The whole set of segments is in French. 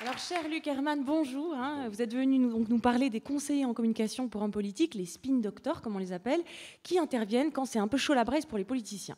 Alors, cher Luc Herman, bonjour. hein. Vous êtes venu nous, donc, nous parler des conseillers en communication pour hommes politiques, les spin doctors, comme on les appelle, qui interviennent quand c'est un peu chaud la braise pour les politiciens.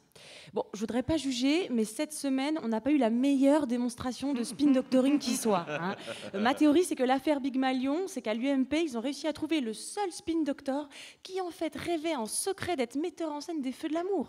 Bon, je voudrais pas juger, mais cette semaine, on n'a pas eu la meilleure démonstration de spin doctoring qui soit. hein. Euh, Ma théorie, c'est que l'affaire Big Malion, c'est qu'à l'UMP, ils ont réussi à trouver le seul spin doctor qui, en fait, rêvait en secret d'être metteur en scène des Feux de l'amour.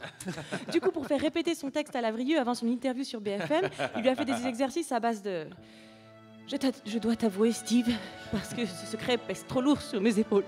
Du coup, pour faire répéter son texte à Lavrieux avant son interview sur BFM, il lui a fait des exercices à base de je, dois t'avouer, Steve, parce que ce secret pèse trop lourd sur mes épaules,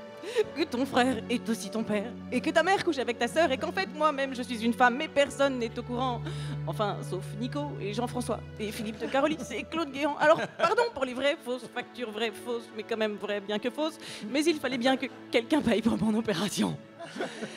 que ton frère est aussi ton père, et que ta mère couche avec ta sœur, et qu'en fait, moi-même, je suis une femme, mais personne n'est au courant. Enfin, sauf Nico et Jean-François, et Philippe de Carolis et Claude Guéant. Alors, pardon pour les vraies fausses factures, vraies fausses, mais quand même vraies bien que fausses, mais il fallait bien que quelqu'un paye pour mon opération.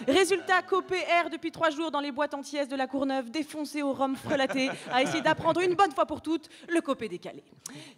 Résultat, copé R depuis trois jours dans les boîtes anti de la Courneuve, défoncé au rhum frelaté, à essayer d'apprendre une bonne fois pour toutes le copé décalé.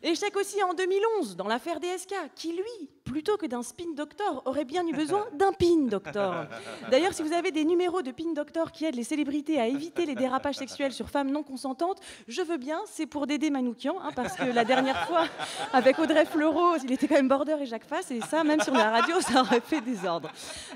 Échec aussi en 2011 dans l'affaire DSK, qui lui, plutôt que d'un spin doctor, aurait bien eu besoin d'un pin doctor. D'ailleurs, si vous avez des numéros de pin doctor qui aident les célébrités à éviter les dérapages sexuels sur femmes non consentantes, je veux bien, c'est pour Dédé Manoukian, hein, parce que la dernière fois, avec Audrey Fleurot, il était quand même border et Jacques Fass, et ça, même sur la radio, ça aurait fait désordre.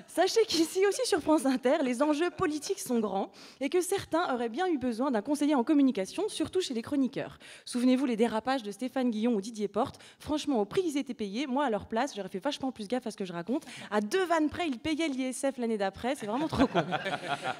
Sachez qu'ici aussi sur France Inter, les enjeux politiques sont grands et que certains auraient bien eu besoin d'un conseiller en communication, surtout chez les chroniqueurs. Souvenez-vous les dérapages de Stéphane Guillon ou Didier Porte. Franchement, au prix ils étaient payés, moi à leur place, j'aurais fait vachement plus gaffe à ce que je raconte. À deux vannes près, ils payaient l'ISF l'année d'après, c'est vraiment trop con.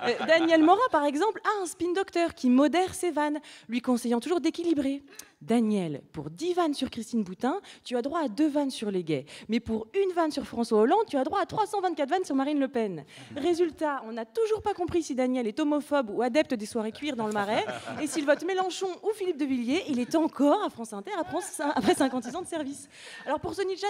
Euh, Daniel Morin, par exemple, a un spin docteur qui modère ses vannes, lui conseillant toujours d'équilibrer. Daniel, pour 10 vannes sur Christine Boutin, tu as droit à 2 vannes sur les gays. Mais pour une vanne sur François Hollande, tu as droit à 324 vannes sur Marine Le Pen. Résultat, on n'a toujours pas compris si Daniel est homophobe ou adepte des soirées cuir dans le marais. Et s'il vote Mélenchon ou Philippe de Villiers, il est encore à France Inter après cin- après 56 ans de service. Alors pour Sony Chan,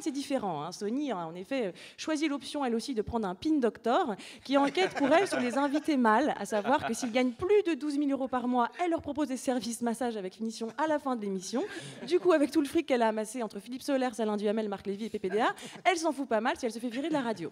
c'est différent. hein. Sony a en effet choisi l'option, elle aussi, de prendre un pin doctor qui enquête pour elle sur les invités mâles, à savoir que s'ils gagnent plus de 12 000 euros par mois, elle leur propose des services massage avec finition à la fin de l'émission. Du coup, avec tout le fric qu'elle a amassé entre Philippe Solers, Alain Duhamel, Marc Lévy et PPDA, elle s'en fout pas mal si elle se fait virer de la radio.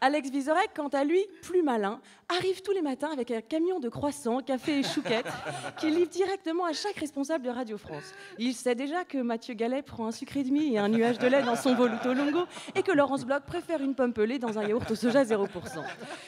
Alex Vizorek, quant à lui, plus malin, arrive tous les matins avec un camion de croissants, café et chouquettes qu'il livre directement à chaque responsable de Radio France. Il sait déjà que Mathieu Gallet prend un sucre et demi et un nuage de lait dans son voluto longo et que Laurence Bloch préfère une pomme pelée dans un yaourt au soja 0%.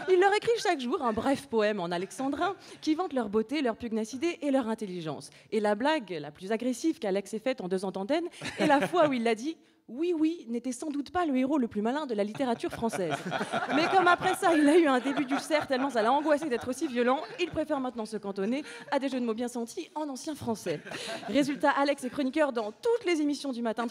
Il leur écrit chaque jour un bref poème en alexandrin qui vante leur beauté, leur pugnacité et leur intelligence. Et la blague la plus agressive qu'Alex ait faite en deux ans d'antenne est la fois où il l'a dit oui, oui, n'était sans doute pas le héros le plus malin de la littérature française. Mais comme après ça, il a eu un début d'ulcère tellement ça l'a angoissé d'être aussi violent, il préfère maintenant se cantonner à des jeux de mots bien sentis en ancien français. Résultat, Alex est chroniqueur dans toutes les émissions du matin de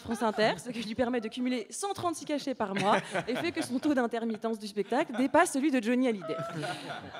France Inter, ce qui lui permet de cumuler 136 cachets par mois et fait que son taux d'intermittence du spectacle dépasse celui de Johnny Hallyday.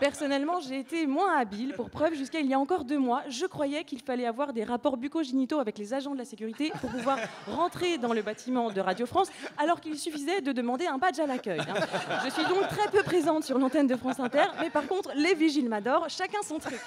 Personnellement, j'ai été moins habile. Pour preuve, jusqu'à il y a encore deux mois, je croyais qu'il fallait avoir des rapports bucco-génitaux avec les agents de la sécurité pour pouvoir rentrer dans le bâtiment de Radio France, alors qu'il suffisait de demander un badge à l'accueil. hein. Je suis donc très peu présente sur l'antenne de France Inter, mais par contre, les vigiles m'adorent, chacun son truc.